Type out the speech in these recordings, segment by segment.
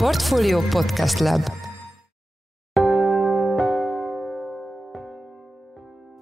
Portfolio Podcast Lab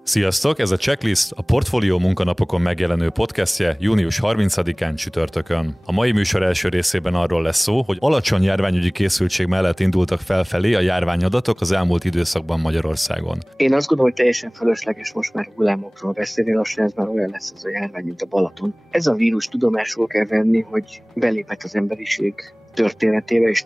Sziasztok, ez a Checklist a Portfólió munkanapokon megjelenő podcastje június 30-án csütörtökön. A mai műsor első részében arról lesz szó, hogy alacsony járványügyi készültség mellett indultak felfelé a járványadatok az elmúlt időszakban Magyarországon. Én azt gondolom, hogy teljesen fölösleges most már hullámokról beszélni, lassan ez már olyan lesz ez a járvány, mint a Balaton. Ez a vírus tudomásul kell venni, hogy belépett az emberiség történetébe és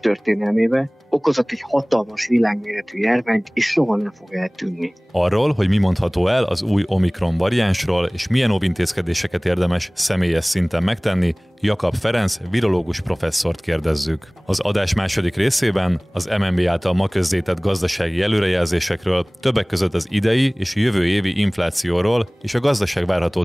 történelmébe, okozott egy hatalmas világméretű járványt, és soha nem fog eltűnni. Arról, hogy mi mondható el az új Omikron variánsról, és milyen óvintézkedéseket érdemes személyes szinten megtenni, Jakab Ferenc, virológus professzort kérdezzük. Az adás második részében az MNB által ma közzétett gazdasági előrejelzésekről, többek között az idei és jövő évi inflációról és a gazdaság várható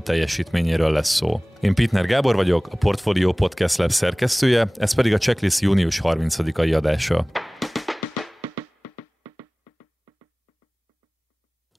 teljesítményéről lesz szó. Én Pitner Gábor vagyok, a Portfolio Podcast Lab szerkesztője, ez pedig a Checklist június 30-ai adása.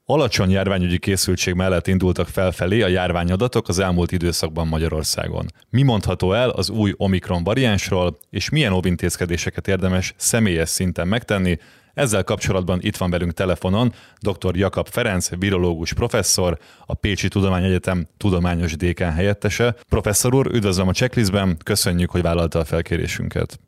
Alacsony járványügyi készültség mellett indultak felfelé a járványadatok az elmúlt időszakban Magyarországon. Mi mondható el az új Omikron variánsról, és milyen óvintézkedéseket érdemes személyes szinten megtenni, ezzel kapcsolatban itt van velünk telefonon dr. Jakab Ferenc, virológus professzor, a Pécsi Tudományegyetem tudományos dékán helyettese. Professzor úr, üdvözlöm a checklistben, köszönjük, hogy vállalta a felkérésünket.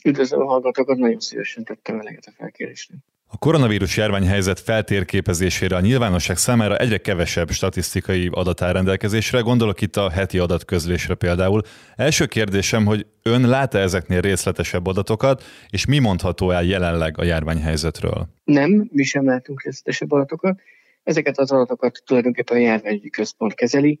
Üdvözlöm a hallgatókat, nagyon szívesen tettem eleget a felkérésnek. A koronavírus járványhelyzet feltérképezésére a nyilvánosság számára egyre kevesebb statisztikai adat áll rendelkezésre, gondolok itt a heti adatközlésre például. Első kérdésem, hogy ön lát-e ezeknél részletesebb adatokat, és mi mondható el jelenleg a járványhelyzetről? Nem, mi sem látunk részletesebb adatokat. Ezeket az adatokat tulajdonképpen a járványügyi központ kezeli,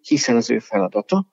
hiszen az ő feladata.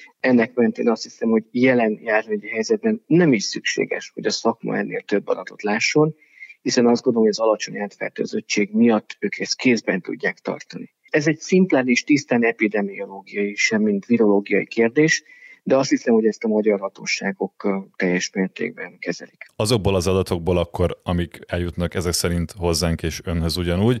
Ennek mentén azt hiszem, hogy jelen járványügyi helyzetben nem is szükséges, hogy a szakma ennél több adatot lásson, hiszen azt gondolom, hogy az alacsony átfertőzöttség miatt ők ezt kézben tudják tartani. Ez egy szimplán és tisztán epidemiológiai, sem mint virológiai kérdés, de azt hiszem, hogy ezt a magyar hatóságok teljes mértékben kezelik. Azokból az adatokból akkor, amik eljutnak ezek szerint hozzánk és önhöz ugyanúgy,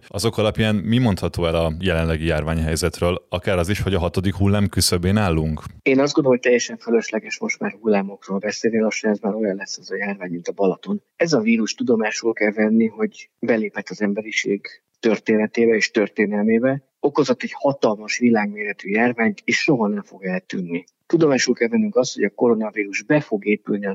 azok alapján mi mondható el a jelenlegi járványhelyzetről, akár az is, hogy a hatodik hullám küszöbén állunk? Én azt gondolom, hogy teljesen fölösleges most már hullámokról beszélni, lassan ez már olyan lesz az a járvány, mint a Balaton. Ez a vírus tudomásul kell venni, hogy belépett az emberiség történetébe és történelmébe, okozott egy hatalmas világméretű járványt, és soha nem fog eltűnni. Tudomásul kell vennünk azt, hogy a koronavírus be fog épülni a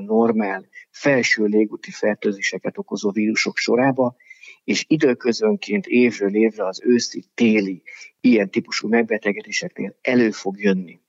normál felső légúti fertőzéseket okozó vírusok sorába, és időközönként évről évre az őszi, téli, ilyen típusú megbetegedéseknél elő fog jönni.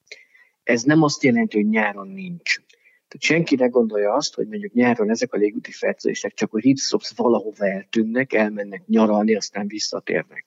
Ez nem azt jelenti, hogy nyáron nincs. Tehát senki ne gondolja azt, hogy mondjuk nyáron ezek a légúti fertőzések csak a hipszopsz valahova eltűnnek, elmennek nyaralni, aztán visszatérnek.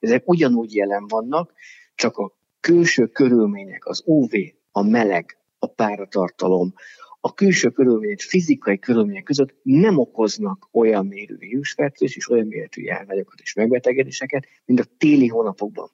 Ezek ugyanúgy jelen vannak, csak a külső körülmények, az UV, a meleg, a páratartalom, a külső körülmények, fizikai körülmények között nem okoznak olyan mérő vírusfertőzés és olyan méretű járványokat és megbetegedéseket, mint a téli hónapokban.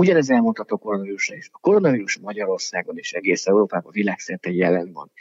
Ugyanez elmondható koronavírusra is. A koronavírus Magyarországon és egész Európában világszerte jelen van.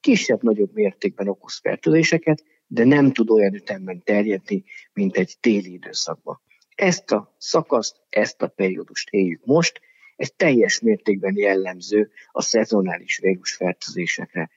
Kisebb-nagyobb mértékben okoz fertőzéseket, de nem tud olyan ütemben terjedni, mint egy téli időszakban. Ezt a szakaszt, ezt a periódust éljük most, ez teljes mértékben jellemző a szezonális vírusfertőzésekre,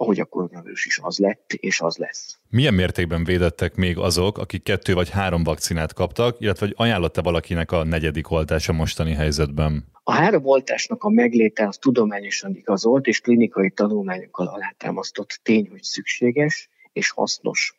ahogy a koronavírus is az lett, és az lesz. Milyen mértékben védettek még azok, akik kettő vagy három vakcinát kaptak, illetve hogy ajánlotta valakinek a negyedik oltása mostani helyzetben? A három oltásnak a megléte az tudományosan igazolt és klinikai tanulmányokkal alátámasztott tény, hogy szükséges és hasznos.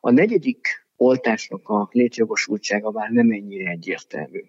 A negyedik oltásnak a létjogosultsága már nem ennyire egyértelmű.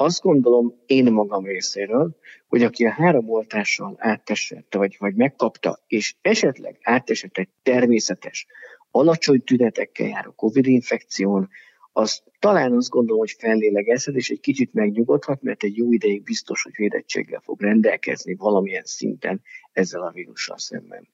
Azt gondolom én magam részéről, hogy aki a három oltással átesett, vagy, vagy megkapta, és esetleg átesett egy természetes, alacsony tünetekkel járó COVID-infekción, az talán azt gondolom, hogy fellélegezhet, és egy kicsit megnyugodhat, mert egy jó ideig biztos, hogy védettséggel fog rendelkezni valamilyen szinten ezzel a vírussal szemben.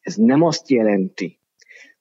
Ez nem azt jelenti,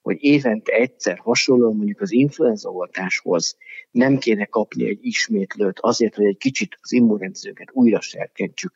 hogy évente egyszer hasonlóan mondjuk az influenza oltáshoz nem kéne kapni egy ismétlőt azért, hogy egy kicsit az immunrendszerünket újra serkentsük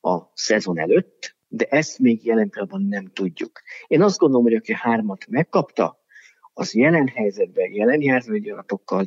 a szezon előtt, de ezt még jelen pillanatban nem tudjuk. Én azt gondolom, hogy aki hármat megkapta, az jelen helyzetben, jelen járványi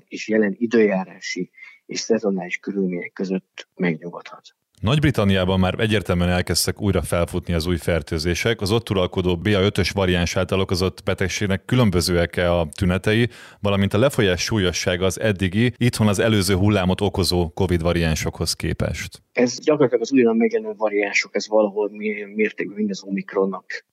és jelen időjárási és szezonális körülmények között megnyugodhat. Nagy-Britanniában már egyértelműen elkezdtek újra felfutni az új fertőzések. Az ott uralkodó BA5-ös variáns által okozott betegségnek különbözőek -e a tünetei, valamint a lefolyás súlyossága az eddigi, itthon az előző hullámot okozó COVID variánsokhoz képest. Ez gyakorlatilag az újonnan megjelenő variánsok, ez valahol mértékben mind az Omikronnak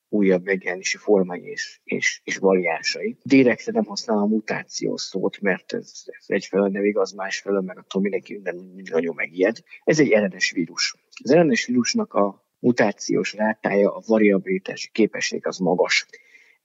újabb megjelenési formái és, és, és variánsai. Direktre nem használom mutáció szót, mert ez, ez egyfelől nem igaz, másfelől meg attól mindenki minden nagyon megijed. Ez egy eredes vírus. Az eredes vírusnak a mutációs rátája, a variabilitási képesség az magas.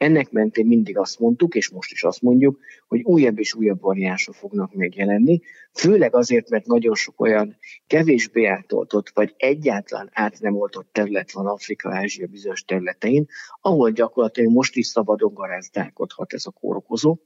Ennek mentén mindig azt mondtuk, és most is azt mondjuk, hogy újabb és újabb variánsok fognak megjelenni, főleg azért, mert nagyon sok olyan kevésbé átoltott, vagy egyáltalán át nem oltott terület van Afrika, Ázsia bizonyos területein, ahol gyakorlatilag most is szabadon garázdálkodhat ez a kórokozó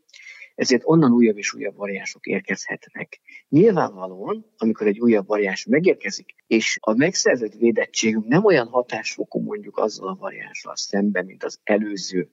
ezért onnan újabb és újabb variánsok érkezhetnek. Nyilvánvalóan, amikor egy újabb variáns megérkezik, és a megszerzett védettségünk nem olyan hatásfokú mondjuk azzal a variánssal szemben, mint az előző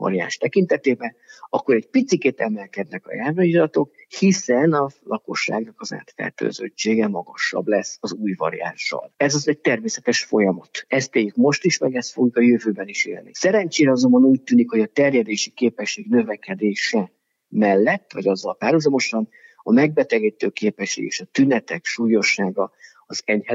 variáns tekintetében, akkor egy picit emelkednek a járványiratok, hiszen a lakosságnak az átfertőzöttsége magasabb lesz az új variánssal. Ez az egy természetes folyamat. Ezt éljük most is, meg ezt fogjuk a jövőben is élni. Szerencsére azonban úgy tűnik, hogy a terjedési képesség növekedése mellett, vagy azzal párhuzamosan, a megbetegítő képesség és a tünetek súlyossága az enyhe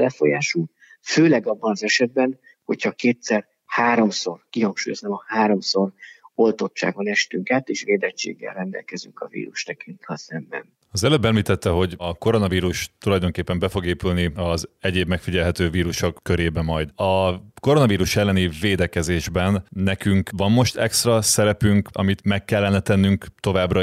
lefolyású, főleg abban az esetben, hogyha kétszer, háromszor, kihangsúlyoznám a háromszor oltottságon estünk át, és védettséggel rendelkezünk a vírus tekintve szemben. Az előbb említette, hogy a koronavírus tulajdonképpen be fog épülni az egyéb megfigyelhető vírusok körébe majd. A koronavírus elleni védekezésben nekünk van most extra szerepünk, amit meg kellene tennünk továbbra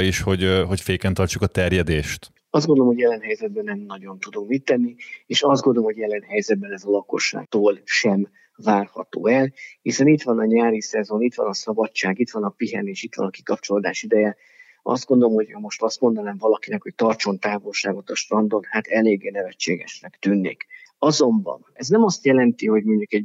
is, hogy, hogy féken tartsuk a terjedést? Azt gondolom, hogy jelen helyzetben nem nagyon tudunk mit tenni, és azt gondolom, hogy jelen helyzetben ez a lakosságtól sem várható el, hiszen itt van a nyári szezon, itt van a szabadság, itt van a pihenés, itt van a kikapcsolódás ideje. Azt gondolom, hogy ha most azt mondanám valakinek, hogy tartson távolságot a strandon, hát eléggé nevetségesnek tűnnék. Azonban ez nem azt jelenti, hogy mondjuk egy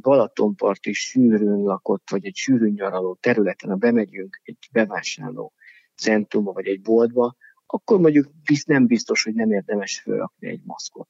Balatonparti sűrűn lakott, vagy egy sűrűn nyaraló területen, ha bemegyünk egy bevásárló centrumba, vagy egy boltba, akkor mondjuk nem biztos, hogy nem érdemes felrakni egy maszkot.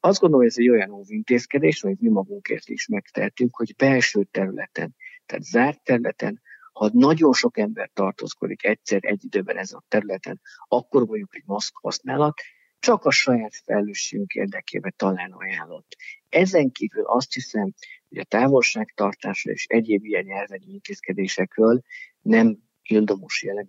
Azt gondolom, hogy ez egy olyan óvintézkedés, amit mi magunkért is megtehetünk, hogy belső területen, tehát zárt területen, ha nagyon sok ember tartózkodik egyszer egy időben ezen a területen, akkor mondjuk egy maszk használat, csak a saját felelősségünk érdekében talán ajánlott. Ezen kívül azt hiszem, hogy a távolságtartásra és egyéb ilyen nyelvegyi intézkedésekről nem Hildomos jelen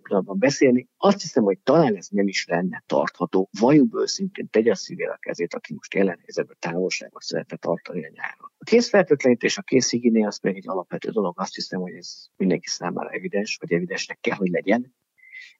pillanatban beszélni. Azt hiszem, hogy talán ez nem is lenne tartható. Vajuk őszintén tegye a szívére a kezét, aki most jelen helyzetben távolságot szeretne tartani a nyáron. A készfertőtlenítés, a készhigiénia az pedig egy alapvető dolog. Azt hiszem, hogy ez mindenki számára evidens, vagy evidensnek kell, hogy legyen.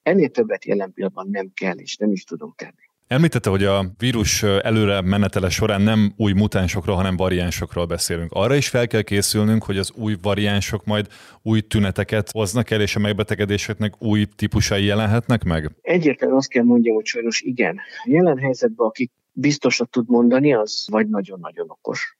Ennél többet jelen pillanatban nem kell, és nem is tudunk tenni. Említette, hogy a vírus előre menetele során nem új mutánsokról, hanem variánsokról beszélünk. Arra is fel kell készülnünk, hogy az új variánsok majd új tüneteket hoznak el, és a megbetegedéseknek új típusai jelenhetnek meg? Egyértelműen azt kell mondjam, hogy sajnos igen. Jelen helyzetben, aki biztosat tud mondani, az vagy nagyon-nagyon okos,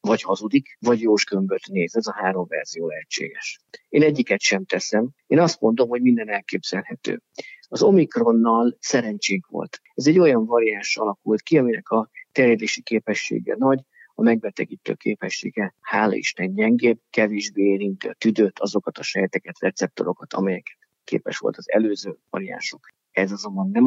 vagy hazudik, vagy jós gömböt néz. Ez a három verzió lehetséges. Én egyiket sem teszem. Én azt mondom, hogy minden elképzelhető. Az Omikronnal szerencsénk volt. Ez egy olyan variáns alakult ki, aminek a terjedési képessége nagy, a megbetegítő képessége, hála Isten gyengébb, kevésbé érinti a tüdőt, azokat a sejteket, receptorokat, amelyeket képes volt az előző variánsok. Ez azonban nem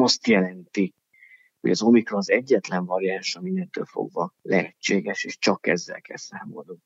azt jelenti, hogy az Omikron az egyetlen variáns, ami mindentől fogva lehetséges, és csak ezzel kell számolnunk.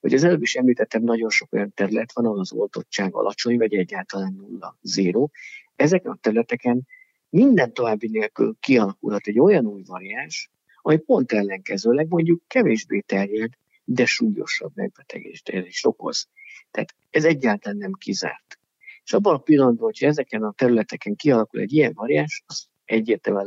Hogy az előbb is említettem, nagyon sok olyan terület van, ahol az oltottság alacsony, vagy egyáltalán nulla, zéro, ezeken a területeken minden további nélkül kialakulhat egy olyan új variáns, ami pont ellenkezőleg mondjuk kevésbé terjed, de súlyosabb megbetegést is okoz. Tehát ez egyáltalán nem kizárt. És abban a pillanatban, hogyha ezeken a területeken kialakul egy ilyen variáns, az egyértelműen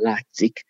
látszik,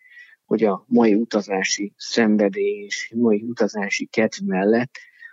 hogy a mai utazási szenvedély és mai utazási kedv mellett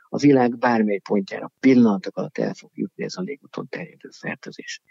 a világ bármely pontjára pillanatok alatt el fog jutni ez a légúton terjedő fertőzés.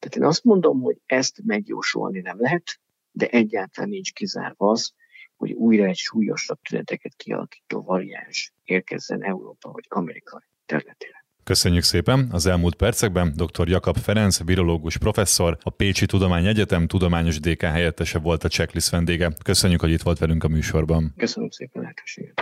Tehát én azt mondom, hogy ezt megjósolni nem lehet, de egyáltalán nincs kizárva az, hogy újra egy súlyosabb tüneteket kialakító variáns érkezzen Európa vagy Amerika területére. Köszönjük szépen! Az elmúlt percekben dr. Jakab Ferenc, virológus professzor, a Pécsi Tudományegyetem tudományos DK helyettese volt a checklist vendége. Köszönjük, hogy itt volt velünk a műsorban. Köszönöm szépen lehetőséget!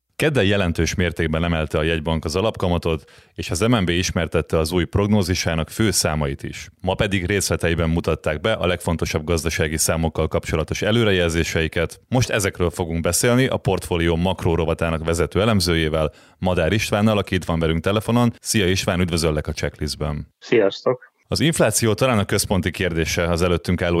Kedden jelentős mértékben emelte a jegybank az alapkamatot, és az MNB ismertette az új prognózisának fő számait is. Ma pedig részleteiben mutatták be a legfontosabb gazdasági számokkal kapcsolatos előrejelzéseiket. Most ezekről fogunk beszélni a portfólió makró rovatának vezető elemzőjével, Madár Istvánnal, aki itt van velünk telefonon. Szia István, üdvözöllek a checklistben. Sziasztok! Az infláció talán a központi kérdése az előttünk álló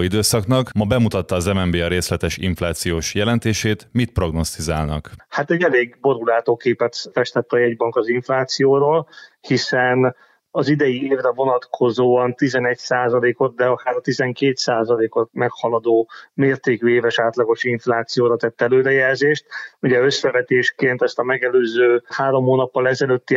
időszaknak. Ma bemutatta az MNB a részletes inflációs jelentését. Mit prognosztizálnak? Hát egy elég borulátó képet festett a jegybank az inflációról, hiszen az idei évre vonatkozóan 11%-ot, de akár a 12%-ot meghaladó mértékű éves átlagos inflációra tett előrejelzést. Ugye összevetésként ezt a megelőző három hónappal ezelőtti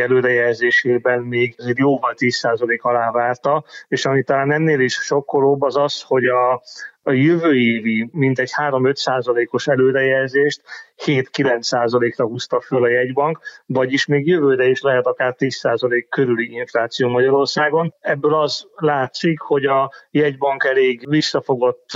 előrejelzésében még jóval 10% alá várta, és ami talán ennél is sokkolóbb az az, hogy a a jövő évi mintegy 3-5 százalékos előrejelzést 7-9 százalékra húzta föl a jegybank, vagyis még jövőre is lehet akár 10 százalék körüli infláció Magyarországon. Ebből az látszik, hogy a jegybank elég visszafogott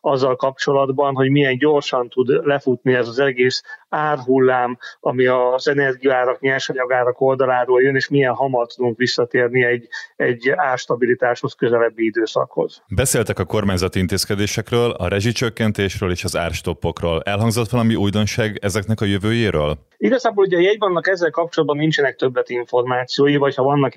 azzal kapcsolatban, hogy milyen gyorsan tud lefutni ez az egész árhullám, ami az energiaárak, nyersanyagárak oldaláról jön, és milyen hamar tudunk visszatérni egy, egy árstabilitáshoz közelebbi időszakhoz. Beszéltek a kormányzati intézkedésekről, a rezsicsökkentésről és az árstoppokról. Elhangzott valami újdonság ezeknek a jövőjéről? Igazából ugye a jegybannak ezzel kapcsolatban nincsenek többlet információi, vagy ha vannak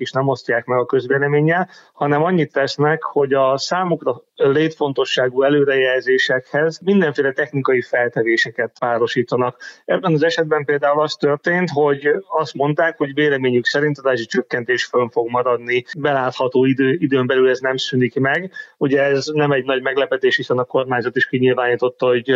is nem osztják meg a közvéleménnyel, hanem annyit tesznek, hogy a számukra létfontosságú előrejelzésekhez mindenféle technikai feltevéseket párosítanak. Ebben az esetben például az történt, hogy azt mondták, hogy véleményük szerint a csökkentés fönn fog maradni, belátható idő, időn belül ez nem szűnik meg. Ugye ez nem egy nagy meglepetés, hiszen a kormányzat is kinyilvánította, hogy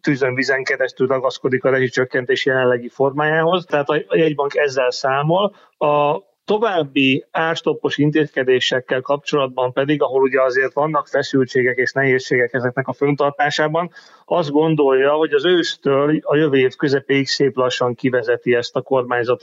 tűzön vizen keresztül ragaszkodik a rezsicsökkentés jelenlegi formájához. Tehát a jegybank ezzel számol. A további árstoppos intézkedésekkel kapcsolatban pedig, ahol ugye azért vannak feszültségek és nehézségek ezeknek a föntartásában, azt gondolja, hogy az ősztől a jövő év közepéig szép lassan kivezeti ezt a kormányzat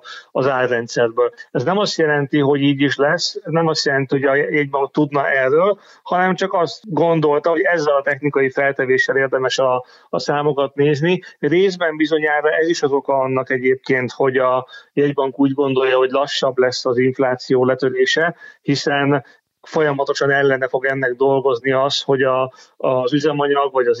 az árrendszerből. Ez nem azt jelenti, hogy így is lesz, nem azt jelenti, hogy a jegybank tudna erről, hanem csak azt gondolta, hogy ezzel a technikai feltevéssel érdemes a, a számokat nézni. Részben bizonyára ez is az oka annak egyébként, hogy a jegybank úgy gondolja, hogy lassabb lesz az infláció letörése, hiszen folyamatosan ellene fog ennek dolgozni az, hogy a, az üzemanyag vagy az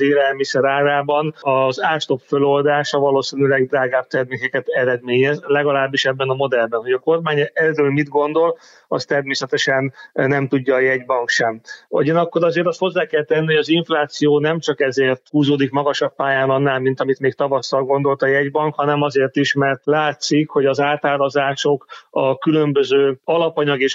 élelmiszer árában az árstop föloldása valószínűleg drágább termékeket eredményez, legalábbis ebben a modellben. Hogy a kormány erről mit gondol, az természetesen nem tudja a jegybank sem. Ugyanakkor azért azt hozzá kell tenni, hogy az infláció nem csak ezért húzódik magasabb pályán annál, mint amit még tavasszal gondolt a jegybank, hanem azért is, mert látszik, hogy az átárazások, a különböző alapanyag és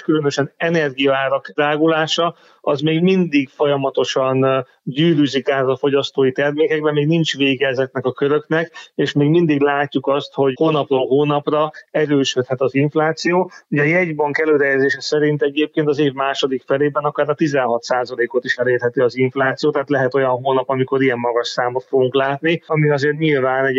különösen energiaárak drágulása, az még mindig folyamatosan gyűrűzik át a fogyasztói termékekben, még nincs vége ezeknek a köröknek, és még mindig látjuk azt, hogy hónapról hónapra erősödhet az infláció. Ugye a jegybank előrejelzése szerint egyébként az év második felében akár a 16%-ot is elérheti az infláció, tehát lehet olyan hónap, amikor ilyen magas számot fogunk látni, ami azért nyilván egy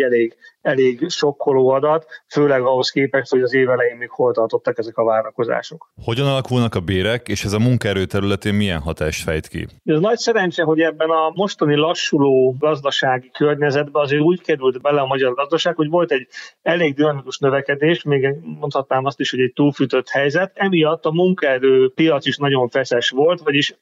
elég elég sokkoló adat, főleg ahhoz képest, hogy az év elején még hol tartottak ezek a várakozások. Hogyan alakulnak a bérek, és ez a munkaerő területén milyen hatást fejt ki? Ez nagy szerencse, hogy ebben a mostani lassuló gazdasági környezetben azért úgy került bele a magyar gazdaság, hogy volt egy elég dinamikus növekedés, még mondhatnám azt is, hogy egy túlfűtött helyzet. Emiatt a munkaerő piac is nagyon feszes volt, vagyis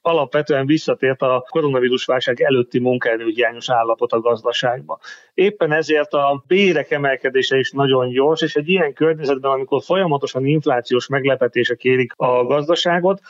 alapvetően visszatért a koronavírus válság előtti munkaerőhiányos állapot a gazdaságba. Éppen ezért a bér bérek emelkedése is nagyon gyors, és egy ilyen környezetben, amikor folyamatosan inflációs meglepetések érik a gazdaságot,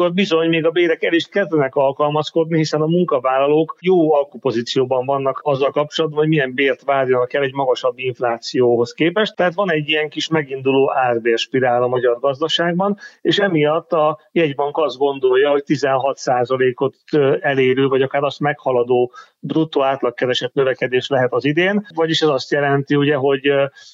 ilyenkor bizony még a bérek el is kezdenek alkalmazkodni, hiszen a munkavállalók jó alkupozícióban vannak azzal kapcsolatban, hogy milyen bért várjanak el egy magasabb inflációhoz képest. Tehát van egy ilyen kis meginduló árbérspirál a magyar gazdaságban, és emiatt a jegybank azt gondolja, hogy 16%-ot elérő, vagy akár azt meghaladó bruttó átlagkeresett növekedés lehet az idén, vagyis ez azt jelenti, ugye, hogy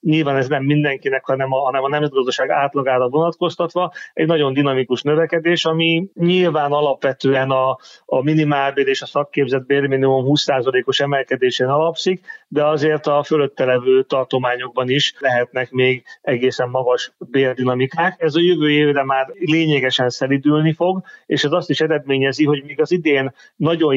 nyilván ez nem mindenkinek, hanem a, hanem a nemzetgazdaság átlagára vonatkoztatva egy nagyon dinamikus növekedés, ami nyilván alapvetően a, a minimálbér és a szakképzett bérminimum 20%-os emelkedésén alapszik, de azért a fölötte levő tartományokban is lehetnek még egészen magas bérdinamikák. Ez a jövő évre már lényegesen szelidülni fog, és ez azt is eredményezi, hogy még az idén nagyon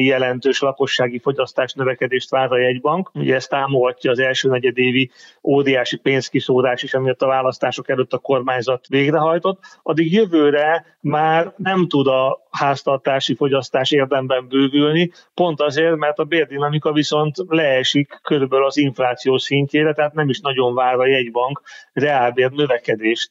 jelentős lakossági fogyasztás fogyasztás növekedést vár a jegybank. Ugye ezt támogatja az első negyedévi óriási pénzkiszórás is, amit a választások előtt a kormányzat végrehajtott. Addig jövőre már nem tud a háztartási fogyasztás érdemben bővülni, pont azért, mert a bérdinamika viszont leesik körülbelül az infláció szintjére, tehát nem is nagyon vár a jegybank reálbér növekedést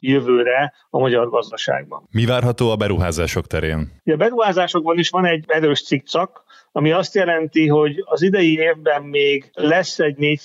jövőre a magyar gazdaságban. Mi várható a beruházások terén? A beruházásokban is van egy erős cikcak, ami azt jelenti, hogy az idei évben még lesz egy 4%,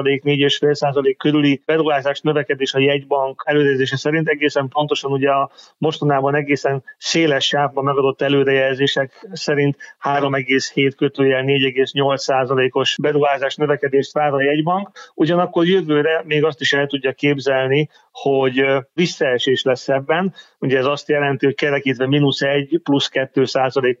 4,5% körüli beruházás növekedés a jegybank előrejelzése szerint, egészen pontosan ugye a mostanában egészen széles sávban megadott előrejelzések szerint 3,7 kötőjel 4,8%-os beruházás növekedést vár a jegybank, ugyanakkor jövőre még azt is el tudja képzelni, hogy visszaesés lesz ebben. Ugye ez azt jelenti, hogy kerekítve mínusz 1 plusz 2 százalék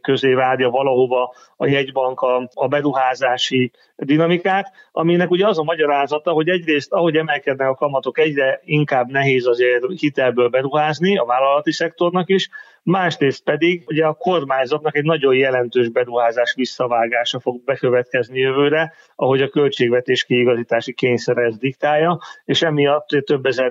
közé várja valahova a jegybank a, a beruházási dinamikát, aminek ugye az a magyarázata, hogy egyrészt, ahogy emelkednek a kamatok, egyre inkább nehéz azért hitelből beruházni a vállalati szektornak is, másrészt pedig ugye a kormányzatnak egy nagyon jelentős beruházás visszavágása fog bekövetkezni jövőre, ahogy a költségvetés kiigazítási kényszere ezt diktálja, és emiatt több ezer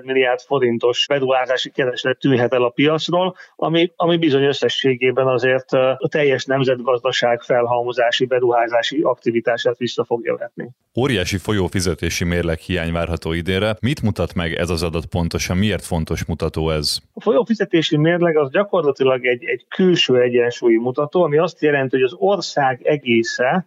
milliárd forintos beruházási kereslet tűnhet el a piacról, ami, ami bizony összességében azért a teljes nemzetgazdaság felhalmozási, beruházási aktivitását vissza fogja vetni. Óriási folyófizetési mérleg hiány várható idénre. Mit mutat meg ez az adat pontosan? Miért fontos mutató ez? A folyófizetési mérleg az gyakorlatilag egy, egy külső egyensúlyi mutató, ami azt jelenti, hogy az ország egésze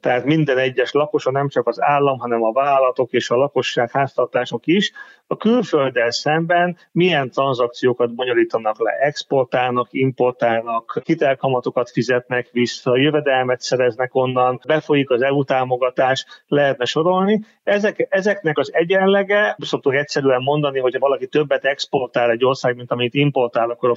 tehát minden egyes lakosa, nem csak az állam, hanem a vállalatok és a lakosság, háztartások is, a külfölddel szemben milyen tranzakciókat bonyolítanak le, exportálnak, importálnak, hitelkamatokat fizetnek vissza, jövedelmet szereznek onnan, befolyik az EU támogatás, lehetne sorolni. Ezek, ezeknek az egyenlege, szoktuk egyszerűen mondani, hogy ha valaki többet exportál egy ország, mint amit importál, akkor a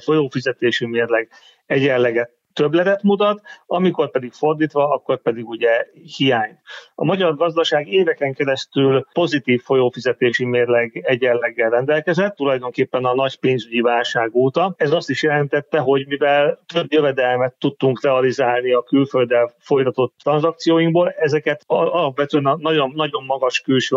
folyófizetési mérleg egyenleget többletet mutat, amikor pedig fordítva, akkor pedig ugye hiány. A magyar gazdaság éveken keresztül pozitív folyófizetési mérleg egyenleggel rendelkezett, tulajdonképpen a nagy pénzügyi válság óta. Ez azt is jelentette, hogy mivel több jövedelmet tudtunk realizálni a külfölddel folytatott tranzakcióinkból, ezeket alapvetően a nagyon, nagyon magas külső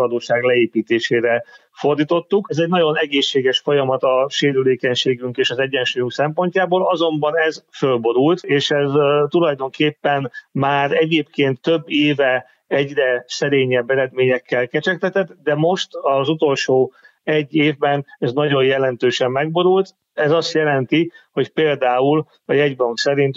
adóság leépítésére fordítottuk. Ez egy nagyon egészséges folyamat a sérülékenységünk és az egyensúlyunk szempontjából, azonban ez fölborult, és ez tulajdonképpen már egyébként több éve egyre szerényebb eredményekkel kecsegtetett, de most az utolsó egy évben ez nagyon jelentősen megborult. Ez azt jelenti, hogy például a jegybank szerint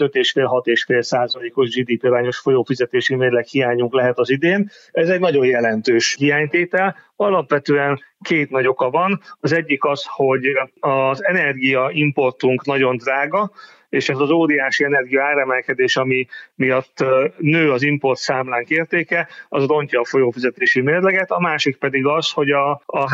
5,5-6,5 százalékos GDP arányos folyófizetési mérleg hiányunk lehet az idén. Ez egy nagyon jelentős hiánytétel. Alapvetően két nagy oka van. Az egyik az, hogy az energia importunk nagyon drága, és ez az óriási energia áremelkedés, ami miatt nő az import számlánk értéke, az rontja a folyófizetési mérleget, a másik pedig az, hogy a, a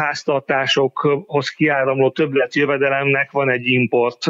háztartásokhoz kiáramló többlet jövedelemnek van egy import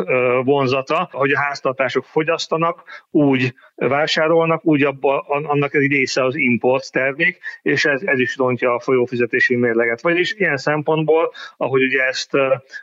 vonzata, hogy a háztartások fogyasztanak, úgy vásárolnak, úgy abba, annak egy része az import termék, és ez, ez is rontja a folyófizetési mérleget. Vagyis ilyen szempontból, ahogy ugye ezt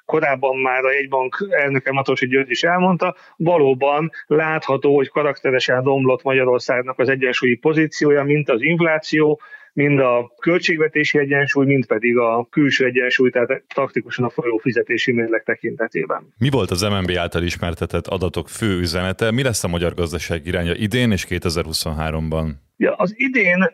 korábban már a jegybank elnöke Matosi György is elmondta, valóban látható, hogy karakteresen romlott Magyarországnak az egyensúlyi pozíciója, mint az infláció, mind a költségvetési egyensúly, mind pedig a külső egyensúly, tehát praktikusan a folyó fizetési mérleg tekintetében. Mi volt az MNB által ismertetett adatok fő üzenete? Mi lesz a magyar gazdaság iránya idén és 2023-ban? Ja, az idén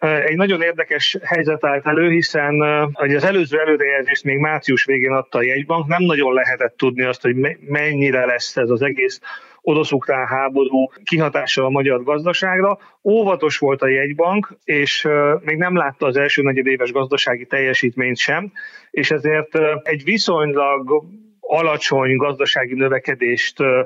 egy nagyon érdekes helyzet állt elő, hiszen hogy az előző előrejelzést még március végén adta a jegybank, nem nagyon lehetett tudni azt, hogy mennyire lesz ez az egész orosz-ukrán háború kihatással a magyar gazdaságra. Óvatos volt a jegybank, és még nem látta az első negyedéves gazdasági teljesítményt sem, és ezért egy viszonylag alacsony gazdasági növekedést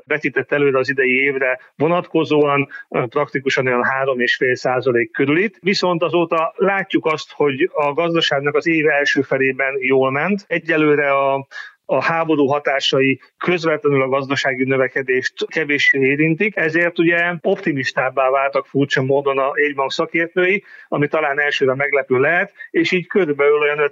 vetített előre az idei évre vonatkozóan, praktikusan olyan 3,5 százalék körülit. Viszont azóta látjuk azt, hogy a gazdaságnak az év első felében jól ment. Egyelőre a a háború hatásai közvetlenül a gazdasági növekedést kevéssé érintik, ezért ugye optimistábbá váltak furcsa módon a jegybank szakértői, ami talán elsőre meglepő lehet, és így körülbelül olyan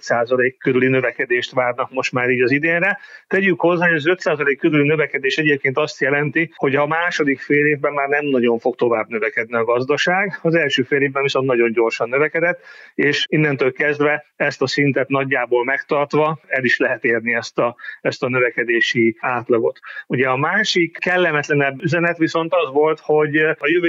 5% körüli növekedést várnak most már így az idénre. Tegyük hozzá, hogy az 5% körüli növekedés egyébként azt jelenti, hogy a második fél évben már nem nagyon fog tovább növekedni a gazdaság, az első fél évben viszont nagyon gyorsan növekedett, és innentől kezdve ezt a szintet nagyjából megtartva el is lehet érni ezt a, ezt a növekedési átlagot. Ugye a másik kellemetlenebb üzenet viszont az volt, hogy a jövő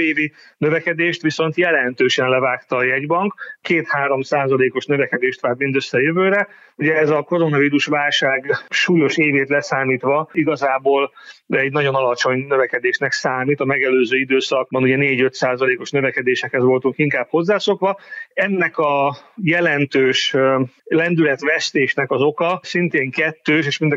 évi növekedést viszont jelentősen levágta a jegybank, két-három százalékos növekedést várt mindössze jövőre. Ugye ez a koronavírus válság súlyos évét leszámítva igazából egy nagyon alacsony növekedésnek számít. A megelőző időszakban ugye 4-5 százalékos növekedésekhez voltunk inkább hozzászokva. Ennek a jelentős lendületvesztésnek az oka szintén kettős, és mind a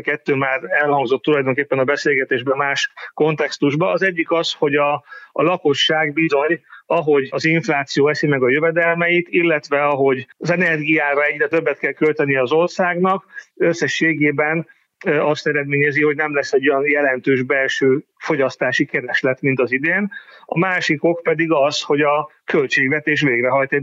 kettő már elhangzott tulajdonképpen a beszélgetésben más kontextusban. Az egyik az, hogy a, a lakosság bizony ahogy az infláció eszi meg a jövedelmeit, illetve ahogy az energiára egyre többet kell költeni az országnak, összességében azt eredményezi, hogy nem lesz egy olyan jelentős belső fogyasztási kereslet, mint az idén. A másik ok pedig az, hogy a költségvetés végrehajt egy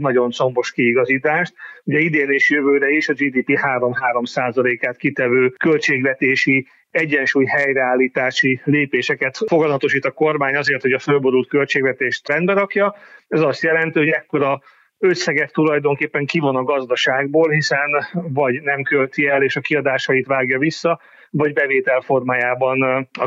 nagyon szombos kiigazítást. Ugye idén és jövőre is a GDP 3-3 át kitevő költségvetési egyensúly helyreállítási lépéseket foganatosít a kormány azért, hogy a fölborult költségvetést rendbe rakja. Ez azt jelenti, hogy ekkora összeget tulajdonképpen kivon a gazdaságból, hiszen vagy nem költi el, és a kiadásait vágja vissza, vagy bevétel formájában a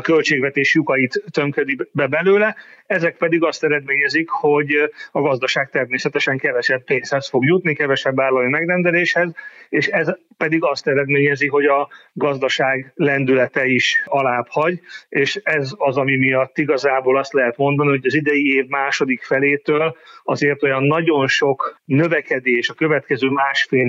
költségvetés lyukait tömködi be belőle. Ezek pedig azt eredményezik, hogy a gazdaság természetesen kevesebb pénzhez fog jutni, kevesebb állami megrendeléshez, és ez pedig azt eredményezi, hogy a gazdaság lendülete is alább hagy, és ez az, ami miatt igazából azt lehet mondani, hogy az idei év második felétől azért olyan nagyon sok növekedés a következő másfél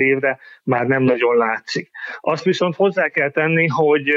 évre már nem nagyon látszik. Azt viszont hozzá kell tenni, hogy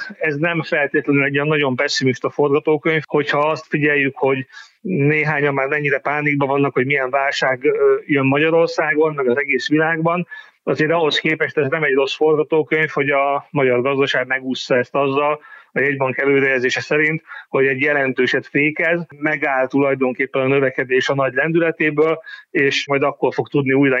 ez nem feltétlenül egy olyan nagyon pessimista forgatókönyv, hogyha azt figyeljük, hogy néhányan már mennyire pánikban vannak, hogy milyen válság jön Magyarországon, meg az egész világban, azért ahhoz képest ez nem egy rossz forgatókönyv, hogy a magyar gazdaság megúszta ezt azzal, a jegybank előrejelzése szerint, hogy egy jelentőset fékez, megáll tulajdonképpen a növekedés a nagy lendületéből, és majd akkor fog tudni újra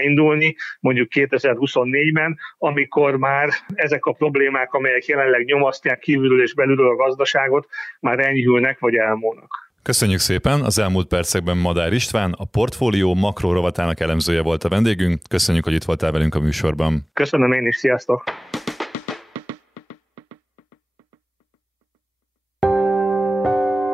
indulni, mondjuk 2024-ben, amikor már ezek a problémák, amelyek jelenleg nyomasztják kívülről és belülről a gazdaságot, már enyhülnek vagy elmúlnak. Köszönjük szépen! Az elmúlt percekben Madár István, a portfólió makro rovatának elemzője volt a vendégünk. Köszönjük, hogy itt voltál velünk a műsorban. Köszönöm én is, sziasztok!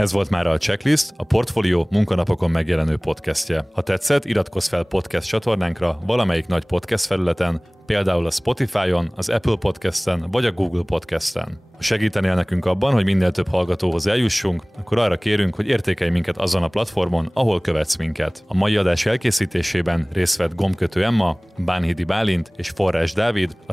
Ez volt már a Checklist, a Portfolio munkanapokon megjelenő podcastje. Ha tetszett, iratkozz fel podcast csatornánkra valamelyik nagy podcast felületen, például a Spotify-on, az Apple Podcast-en vagy a Google Podcast-en. Ha segítenél nekünk abban, hogy minél több hallgatóhoz eljussunk, akkor arra kérünk, hogy értékelj minket azon a platformon, ahol követsz minket. A mai adás elkészítésében részt vett Gomkötő Emma, Bánhidi Bálint és Forrás Dávid, a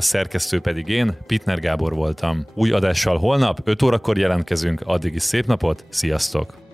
szerkesztő pedig én, Pitner Gábor voltam. Új adással holnap 5 órakor jelentkezünk, addig is szép napot, sziasztok!